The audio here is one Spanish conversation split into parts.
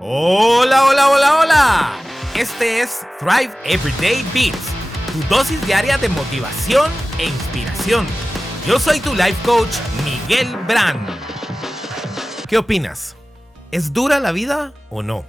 Hola, hola, hola, hola. Este es Thrive Everyday Beats, tu dosis diaria de motivación e inspiración. Yo soy tu life coach, Miguel Brand. ¿Qué opinas? ¿Es dura la vida o no?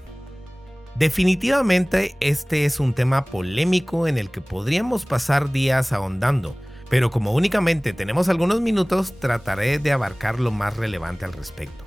Definitivamente este es un tema polémico en el que podríamos pasar días ahondando, pero como únicamente tenemos algunos minutos, trataré de abarcar lo más relevante al respecto.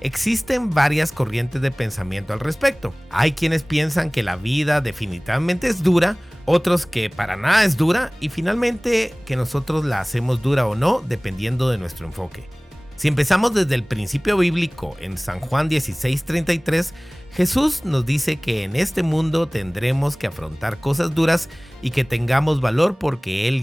Existen varias corrientes de pensamiento al respecto. Hay quienes piensan que la vida definitivamente es dura, otros que para nada es dura y finalmente que nosotros la hacemos dura o no dependiendo de nuestro enfoque. Si empezamos desde el principio bíblico en San Juan 16:33, Jesús nos dice que en este mundo tendremos que afrontar cosas duras y que tengamos valor porque Él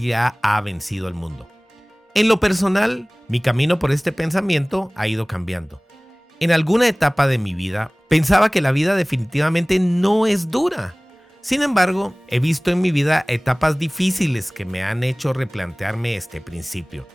ya ha vencido al mundo. En lo personal, mi camino por este pensamiento ha ido cambiando. En alguna etapa de mi vida pensaba que la vida definitivamente no es dura. Sin embargo, he visto en mi vida etapas difíciles que me han hecho replantearme este principio.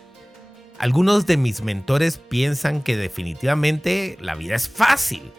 Algunos de mis mentores piensan que definitivamente la vida es fácil,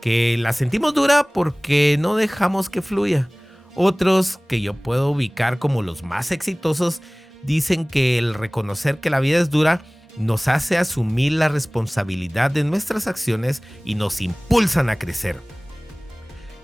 que la sentimos dura porque no dejamos que fluya. Otros, que yo puedo ubicar como los más exitosos, dicen que el reconocer que la vida es dura nos hace asumir la responsabilidad de nuestras acciones y nos impulsan a crecer.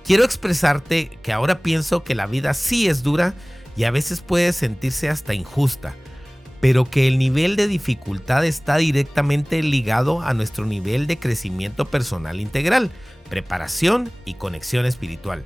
Quiero expresarte que ahora pienso que la vida sí es dura y a veces puede sentirse hasta injusta, pero que el nivel de dificultad está directamente ligado a nuestro nivel de crecimiento personal integral, preparación y conexión espiritual.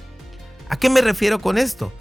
¿A qué me refiero con esto?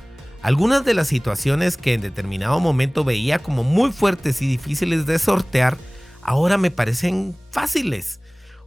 Algunas de las situaciones que en determinado momento veía como muy fuertes y difíciles de sortear ahora me parecen fáciles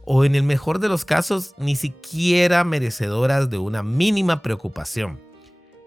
o en el mejor de los casos ni siquiera merecedoras de una mínima preocupación.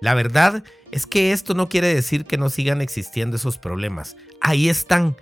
La verdad es que esto no quiere decir que no sigan existiendo esos problemas. Ahí están.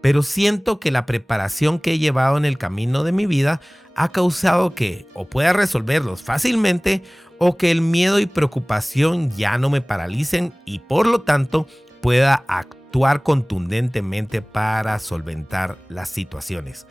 Pero siento que la preparación que he llevado en el camino de mi vida ha causado que o pueda resolverlos fácilmente o que el miedo y preocupación ya no me paralicen y por lo tanto pueda actuar contundentemente para solventar las situaciones.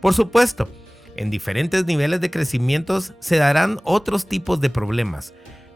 Por supuesto, en diferentes niveles de crecimiento se darán otros tipos de problemas,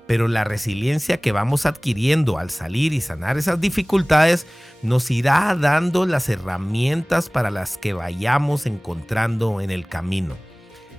pero la resiliencia que vamos adquiriendo al salir y sanar esas dificultades nos irá dando las herramientas para las que vayamos encontrando en el camino.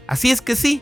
Así es que sí,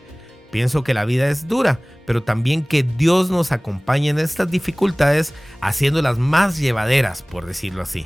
Pienso que la vida es dura, pero también que Dios nos acompañe en estas dificultades haciéndolas más llevaderas, por decirlo así.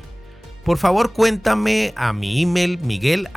Por favor cuéntame a mi email miguel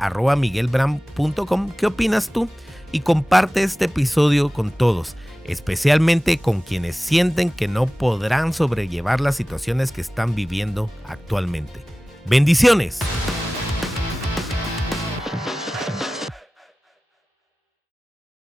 qué opinas tú y comparte este episodio con todos, especialmente con quienes sienten que no podrán sobrellevar las situaciones que están viviendo actualmente. Bendiciones.